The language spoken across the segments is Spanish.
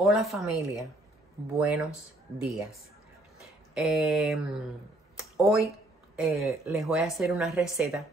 Hola familia, buenos días. Em, hoy eh, les voy a hacer una receta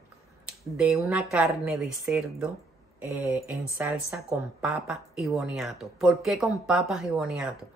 de una carne de cerdo eh, en salsa con papa y boniato. ¿Por qué con papas y boniato?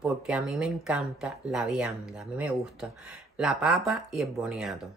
Porque a mí me encanta la vianda, a mí me gusta la papa y el boniato.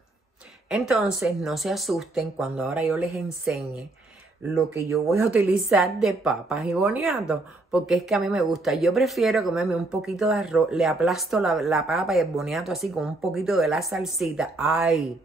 Entonces, no se asusten cuando ahora yo les enseñe lo que yo voy a utilizar de papas y boniato, porque es que a mí me gusta. Yo prefiero comerme un poquito de arroz, le aplasto la, papa y el boniato así con un poquito de la salsita. ¡Ay!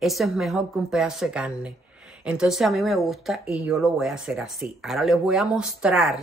Eso es mejor que un pedazo de carne. Entonces a mí me gusta y yo lo voy a hacer así. Ahora les voy a mostrar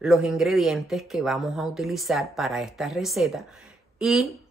los ingredientes que vamos a utilizar para esta receta y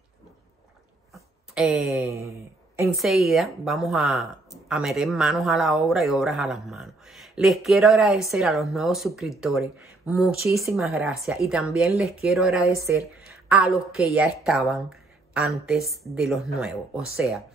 eh, enseguida vamos a, a meter manos a la obra y obras a las manos. Les quiero agradecer a los nuevos suscriptores. Muchísimas gracias. Y también les quiero agradecer a los que ya estaban antes de los nuevos. O sea,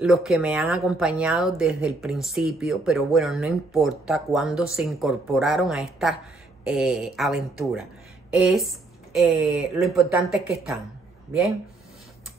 los que me han acompañado desde el principio, pero bueno, no importa cuándo se incorporaron a esta eh, aventura. Es eh, lo importante es que están. Bien,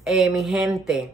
eh, mi gente,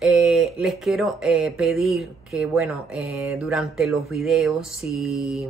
eh, les quiero eh, pedir que, bueno, eh, durante los videos, si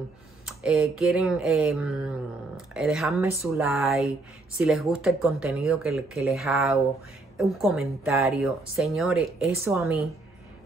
quieren em, dejarme su like, si les gusta el contenido que, les hago, un comentario, señores, eso a mí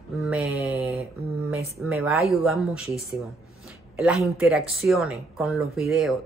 me, me, me va a ayudar muchísimo. Las interacciones con los videos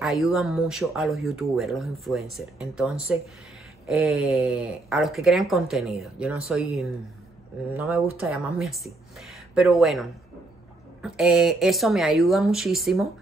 ayudan mucho a los youtubers, los influencers. Entonces, eh, a los que crean contenido. Yo no soy, no me gusta llamarme así. Pero bueno, eh, eso me ayuda muchísimo.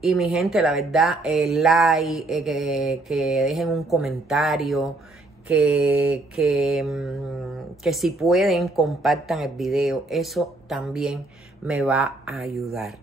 Y mi gente, la verdad, el like, eh, que, dejen un comentario, que, que, mm, que si pueden compartan el video. Eso también me va a ayudar.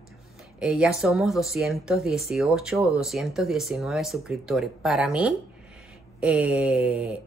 ya somos 218 o 219 suscriptores. Para mí, eh,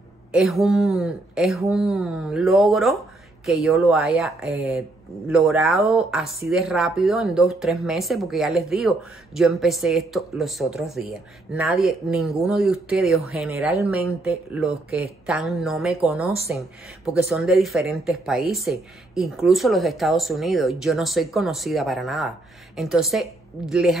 es, un, es un logro que yo lo haya eh, logrado así de rápido en dos, tres meses, porque ya les digo, yo empecé esto los otros días. Nadie, ninguno de ustedes, o generalmente los que están no me conocen, porque son de diferentes países, incluso los de Estados Unidos. Yo no soy conocida para nada. Entonces, les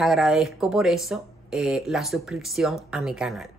agradezco por eso eh, la suscripción a mi canal.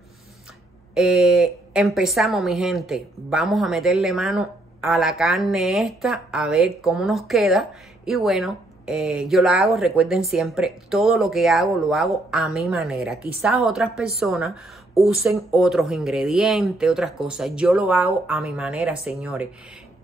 Eh, empezamos, mi gente. Vamos a meterle mano a la carne esta, a ver cómo nos queda. Y bueno, eh, yo lo hago, recuerden siempre, todo lo que hago lo hago a mi manera. Quizás otras personas usen otros ingredientes, otras cosas. Yo lo hago a mi manera, señores.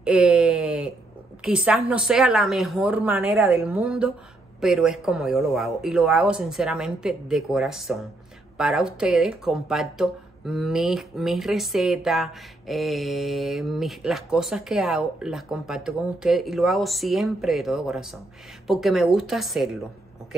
Eh, quizás no sea la mejor manera del mundo, pero es como yo lo hago. Y lo hago sinceramente de corazón. Para ustedes comparto mis, mis recetas, eh, las cosas que hago, las comparto con ustedes y lo hago siempre de todo corazón, porque me gusta hacerlo, ¿ok?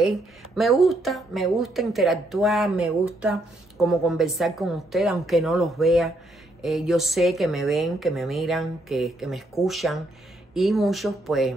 Me gusta, me gusta interactuar, me gusta como conversar con ustedes, aunque no los vea. Eh, yo sé que me ven, que me miran, que, que me escuchan y muchos pues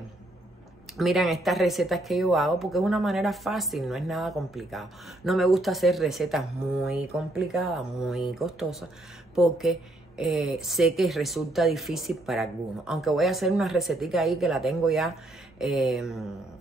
miran estas recetas que yo hago porque es una manera fácil, no es nada complicado. No me gusta hacer recetas muy complicadas, muy costosas, porque eh, sé que resulta difícil para algunos. Aunque voy a hacer una recetita ahí que la tengo ya, em,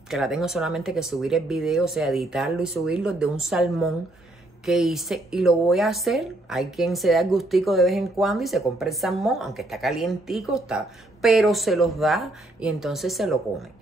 que la tengo solamente que subir el video, o sea, editarlo y subirlo de un salmón que hice y lo voy a hacer. Hay quien se da el gustico de vez en cuando y se compra el salmón, aunque está calientico, está, pero se los da y entonces se lo come.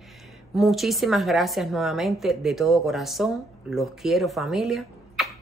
Muchísimas gracias nuevamente de todo corazón. Los quiero familia.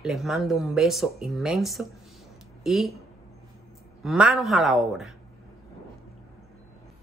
Les mando un beso inmenso y manos a la obra.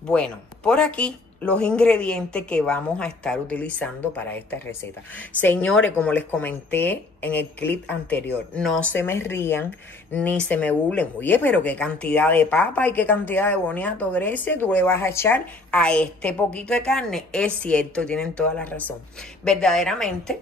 Bueno, por aquí los ingredientes que vamos a estar utilizando para esta receta. Señores, como les comenté en el clip anterior, no se me rían ni se me burlen. Oye, pero qué cantidad de papa y qué cantidad de boniato, Grecia, tú le vas a echar a este poquito de carne. Es cierto, tienen toda la razón. Verdaderamente,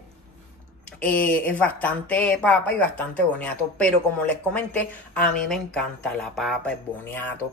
eh, es bastante papa y bastante boniato. Pero como les comenté, a mí me encanta la papa, el boniato.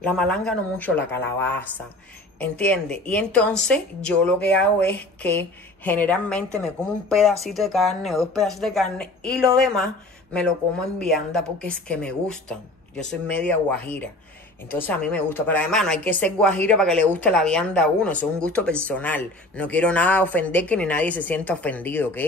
La malanga no mucho, la calabaza. ¿Entiendes? Y entonces yo lo que hago es que generalmente me como un pedacito de carne o dos pedazos de carne y lo demás me lo como en vianda porque es que me gustan. Yo soy media guajira. Entonces a mí me gusta, pero además no hay que ser guajiro para que le guste la vianda a uno, eso es un gusto personal. No quiero nada ofender que ni nadie se sienta ofendido, ¿ok?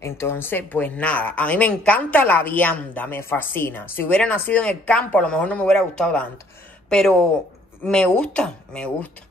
Entonces, pues nada, a mí me encanta la vianda, me fascina. Si hubiera nacido en el campo, a lo mejor no me hubiera gustado tanto, pero me gusta, me gusta.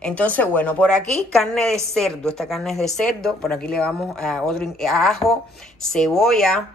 Entonces, bueno, por aquí carne de cerdo, esta carne es de cerdo, por aquí le vamos a otro ajo, cebolla,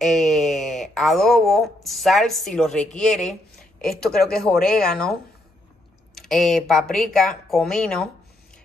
eh, adobo, sal si lo requiere, esto creo que es orégano, eh, paprika, comino,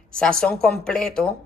sazón completo,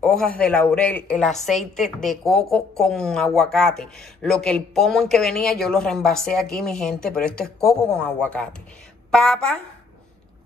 hojas de laurel, el aceite de coco con aguacate. Lo que el pomo en que venía yo lo reembasé aquí, mi gente, pero esto es coco con aguacate. Papa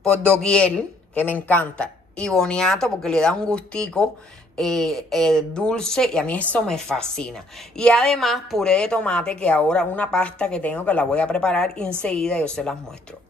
por doquier, que me encanta. Y boniato porque le da un gustico eh, eh, dulce y a mí eso me fascina. Y además puré de tomate, que ahora una pasta que tengo que la voy a preparar y enseguida yo se las muestro.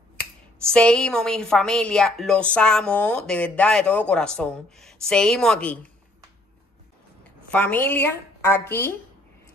Seguimos, mi familia, los amo de verdad, de todo corazón. Seguimos aquí. Familia, aquí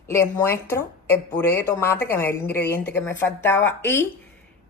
les muestro el puré de tomate, que es el ingrediente que me faltaba, y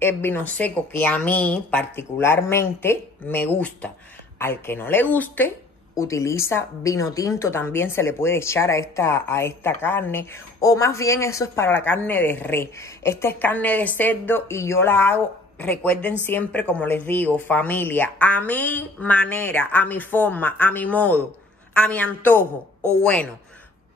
el vino seco, que a mí particularmente me gusta. Al que no le guste, utiliza vino tinto también se le puede echar a esta, a esta carne o más bien eso es para la carne de res. Esta es carne de cerdo y yo la hago, recuerden siempre como les digo, familia, a mi manera, a mi forma, a mi modo, a mi antojo o bueno,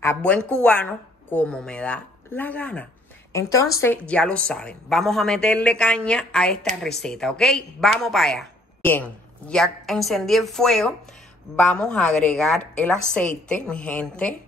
a buen cubano como me da la gana. Entonces ya lo saben, vamos a meterle caña a esta receta, ¿ok? Vamos para allá. Bien, ya encendí el fuego vamos a agregar el aceite, mi gente.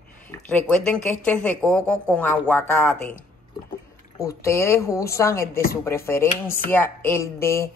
Recuerden que este es de coco con aguacate. Ustedes usan el de su preferencia, el de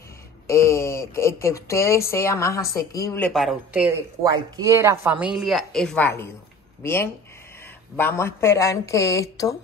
eh, el que ustedes sea más asequible para ustedes. Cualquiera familia es válido. Bien, vamos a esperar que esto,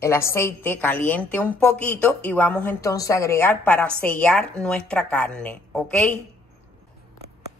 el aceite caliente un poquito y vamos entonces a agregar para sellar nuestra carne. ¿Ok?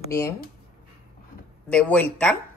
Bien. De vuelta.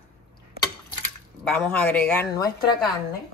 Vamos a agregar nuestra carne.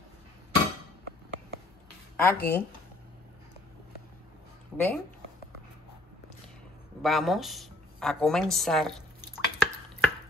Aquí. ¿Ven? Vamos a comenzar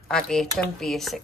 a que esto empiece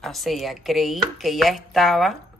a sellar. Creí que ya estaba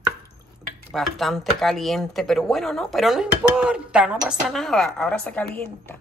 bastante caliente, pero bueno, no, pero no importa, no pasa nada. Ahora se calienta.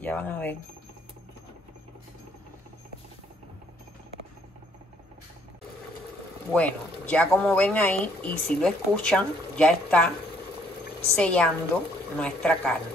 Ya van a ver. Bueno, ya como ven ahí, y si lo escuchan, ya está sellando nuestra carne.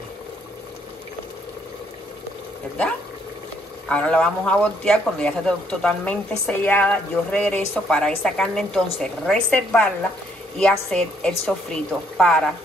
¿Verdad? Ahora la vamos a voltear cuando ya esté totalmente sellada. Yo regreso para esa carne entonces reservarla y hacer el sofrito para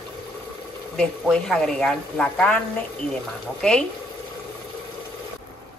después agregar la carne y demás, ¿ok?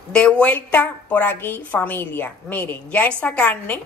De vuelta por aquí, familia. Miren, ya esa carne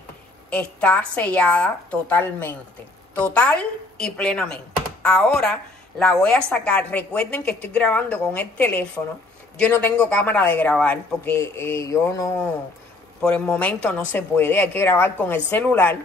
está sellada totalmente, total y plenamente. Ahora la voy a sacar. Recuerden que estoy grabando con el teléfono. Yo no tengo cámara de grabar porque eh, yo no, por el momento no se puede. Hay que grabar con el celular.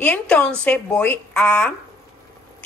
Y entonces voy a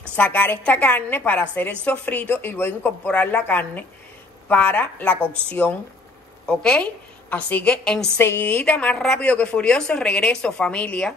sacar esta carne para hacer el sofrito y luego incorporar la carne para la cocción. ¿Ok? Así que enseguida, más rápido que furioso, regreso familia.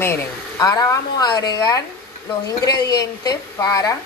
Miren, ahora vamos a agregar los ingredientes para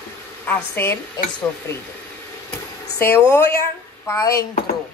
hacer el sofrito. Cebolla para adentro.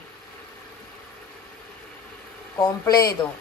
Completo.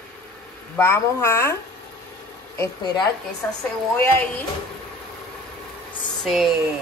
Vamos a esperar que esa cebolla ahí se,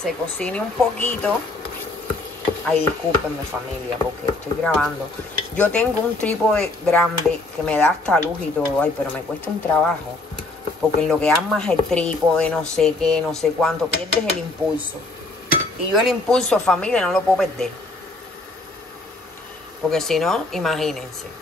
se cocine un poquito. Ay, discúlpenme familia, porque estoy grabando. Yo tengo un trípode grande que me da hasta luz y todo. Ay, pero me cuesta un trabajo. Porque en lo que amas el trípode, no sé qué, no sé cuánto, pierdes el impulso. Y yo el impulso, familia, no lo puedo perder. Porque si no, imagínense.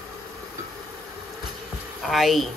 Ahí.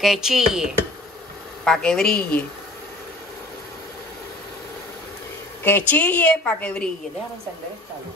Que chille. Para que brille. Que chille para que brille. Déjame encender esta luz.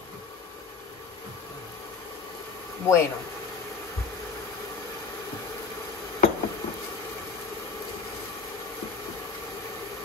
Bueno.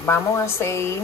Vamos a seguir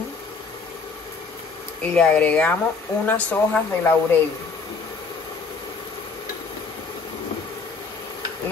y le agregamos unas hojas de laurel.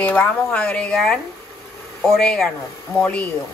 Le vamos a agregar orégano molido.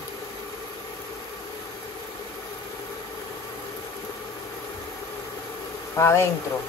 Adentro.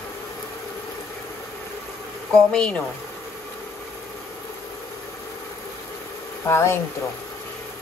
Comino. Adentro.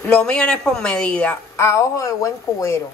Lo mío no es por medida. A ojo de buen cubero.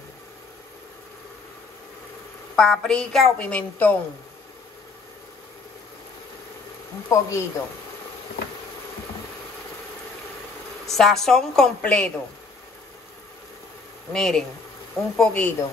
Paprika o pimentón. Un poquito. Sazón completo. Miren, un poquito.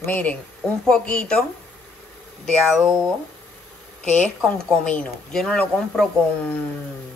Miren, un poquito de adobo que es con comino. Yo no lo compro con,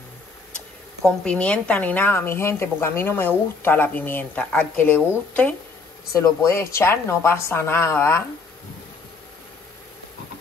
con pimienta ni nada, mi gente, porque a mí no me gusta la pimienta. Al que le guste, se lo puede echar, no pasa nada.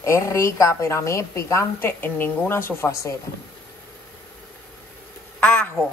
Es rica, pero a mí es picante en ninguna de sus facetas. Ajo.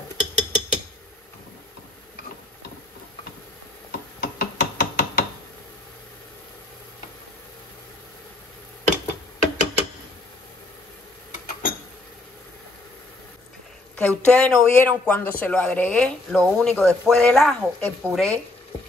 que ustedes no vieron cuando se lo agregué, lo único después del ajo, el puré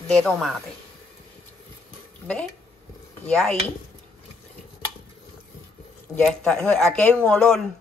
de tomate. ¿Ve? Y ahí ya está. Aquí hay un olor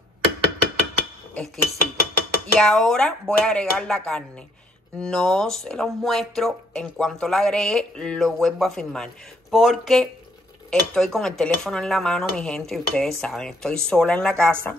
exquisito. Y ahora voy a agregar la carne. No se los muestro. En cuanto la agregue, lo vuelvo a filmar. Porque estoy con el teléfono en la mano, mi gente. Y ustedes saben, estoy sola en la casa.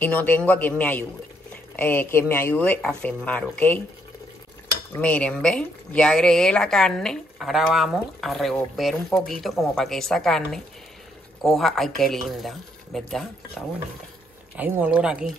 Y no tengo a quien me ayude. Eh, que me ayude a firmar, ¿ok? Miren, ¿ven? Ya agregué la carne. Ahora vamos a revolver un poquito como para que esa carne coja... ¡Ay, qué linda! ¿Verdad? Está bonita. Hay un olor aquí.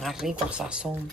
Más rico sazón.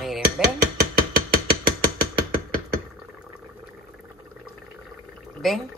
Miren, ¿ven? ¿Ven?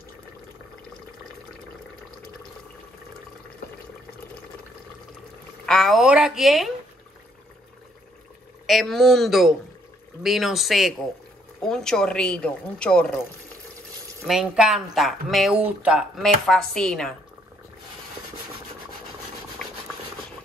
Ahora, ¿quién? El mundo. Vino seco. Un chorrito, un chorro. Me encanta, me gusta, me fascina.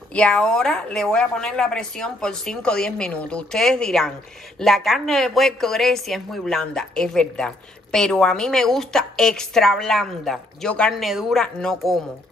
Y ahora le voy a poner la presión por 5 o 10 minutos. Ustedes dirán, la carne de puerco Grecia es muy blanda. Es verdad pero a mí me gusta extra blanda. Yo carne dura no como,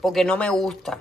porque no me gusta.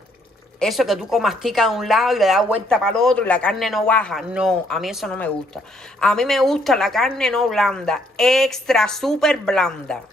Eso que tú comasticas de un lado y le das vuelta para el otro y la carne no baja. No, a mí eso no me gusta. A mí me gusta la carne no blanda, extra súper blanda.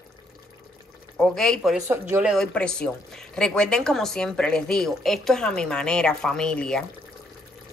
¿Ok? Por eso yo le doy presión. Recuerden, como siempre les digo, esto es a mi manera, familia.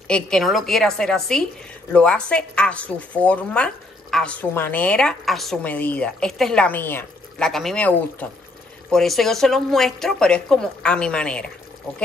El que no lo quiera hacer así, lo hace a su forma a su manera, a su medida. Esta es la mía, la que a mí me gusta. Por eso yo se los muestro, pero es como a mi manera, ¿ok?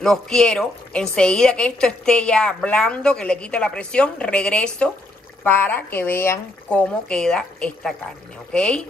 Los quiero. Enseguida que esto esté ya blando, que le quite la presión, regreso para que vean cómo queda esta carne, ¿ok?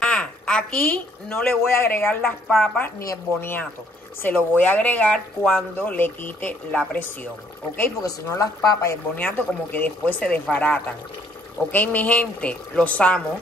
Ah, aquí no le voy a agregar las papas ni el boniato se lo voy a agregar cuando le quite la presión, ¿ok? Porque si no las papas y el boniato como que después se desbaratan, ¿ok? Mi gente, los amo.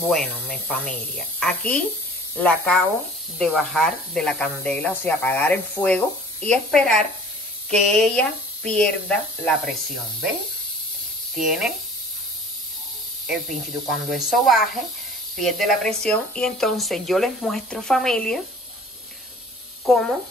Bueno, mi familia, aquí la acabo de bajar de la candela, o sea, apagar el fuego y esperar que ella pierda la presión, ¿ven? Tiene el pinchito. Cuando eso baje, pierde la presión y entonces yo les muestro familia cómo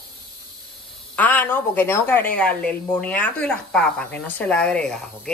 ah no porque tengo que agregarle el boniato y las papas que no se la he agregado ok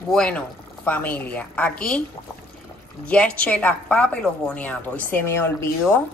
bueno familia aquí ya eché las papas y los boniatos y se me olvidó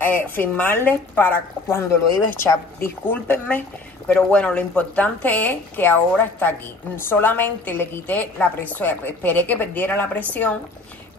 eh, firmarles para cuando lo iba a echar discúlpenme pero bueno, lo importante es que ahora está aquí. Solamente le quité la presión, esperé que perdiera la presión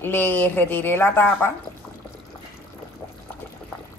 le retiré la tapa,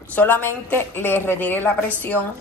solamente le retiré la presión,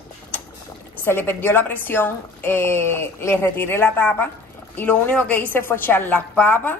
se le perdió la presión, eh, le retiré la tapa y lo único que hice fue echar las papas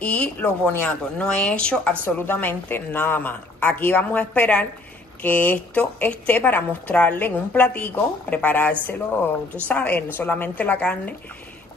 y los boniatos. No he hecho absolutamente nada más. Aquí vamos a esperar que esto esté para mostrarle en un platico, preparárselo, tú sabes, solamente la carne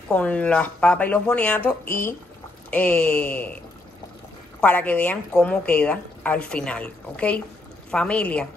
con las papas y los boniatos y eh, para que vean cómo queda al final, ¿ok? Familia,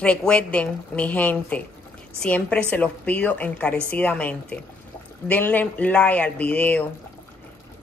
recuerden, mi gente, siempre se los pido encarecidamente, denle like al video,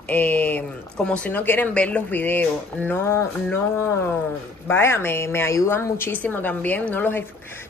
eh, como si no quieren ver los videos, no, no, vaya, me, me, ayudan muchísimo también. No los,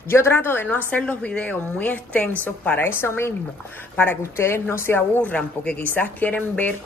yo trato de no hacer los videos muy extensos para eso mismo, para que ustedes no se aburran, porque quizás quieren ver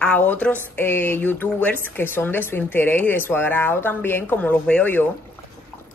a otros eh, youtubers que son de su interés y de su agrado también, como los veo yo.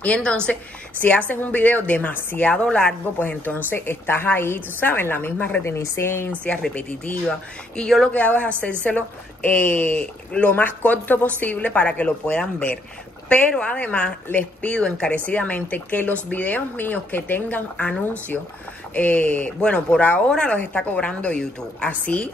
Y entonces, si haces un video demasiado largo, pues entonces estás ahí, tú sabes, en la misma retenicencia, repetitiva. Y yo lo que hago es hacérselo eh, lo más corto posible para que lo puedan ver. Pero además les pido encarecidamente que los videos míos que tengan anuncios, eh, bueno, por ahora los está cobrando YouTube. Así,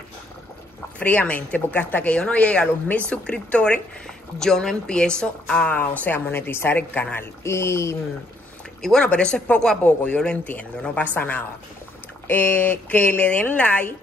fríamente, porque hasta que yo no llegue a los mil suscriptores, yo no empiezo a, o sea, monetizar el canal. Y, bueno, pero eso es poco a poco, yo lo entiendo, no pasa nada. Eh, que le den like,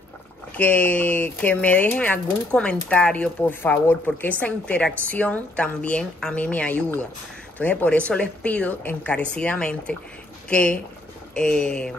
que, que me dejen algún comentario, por favor, porque esa interacción también a mí me ayuda. Entonces, por eso les pido encarecidamente que... Eh,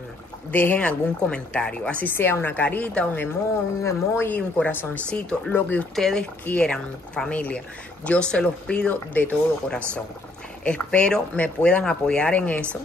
dejen algún comentario, así sea una carita, un emoji, un emoji, un corazoncito, lo que ustedes quieran, familia. Yo se los pido de todo corazón. Espero me puedan apoyar en eso.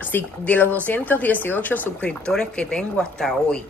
Si de los 218 suscriptores que tengo hasta hoy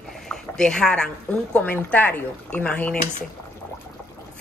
dejaran un comentario, imagínense,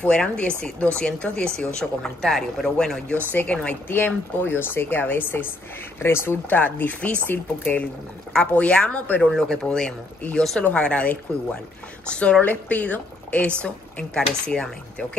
fueran 218 comentarios. Pero bueno, yo sé que no hay tiempo, yo sé que a veces resulta difícil porque apoyamos, pero en lo que podemos. Y yo se los agradezco igual. Solo les pido eso encarecidamente, ¿ok?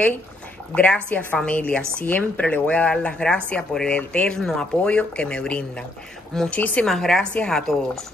Gracias familia, siempre le voy a dar las gracias por el eterno apoyo que me brindan. Muchísimas gracias a todos.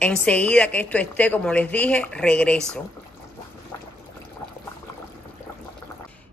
Enseguida que esto esté, como les dije, regreso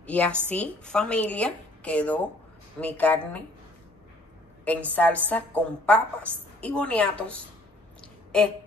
Y así, familia, quedó mi carne en salsa con papas y boniatos.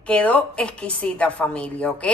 quedó exquisita, familia, ¿ok?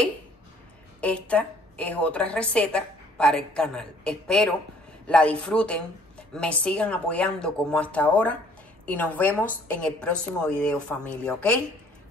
Esta es otra receta para el canal. Espero la disfruten, me sigan apoyando como hasta ahora y nos vemos en el próximo video, familia, ¿ok?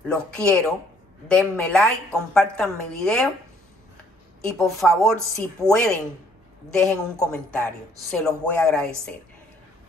Los quiero. Denme like, compartan mi video y por favor, si pueden, dejen un comentario. Se los voy a agradecer.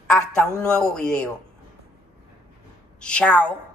Hasta un nuevo video. Chao.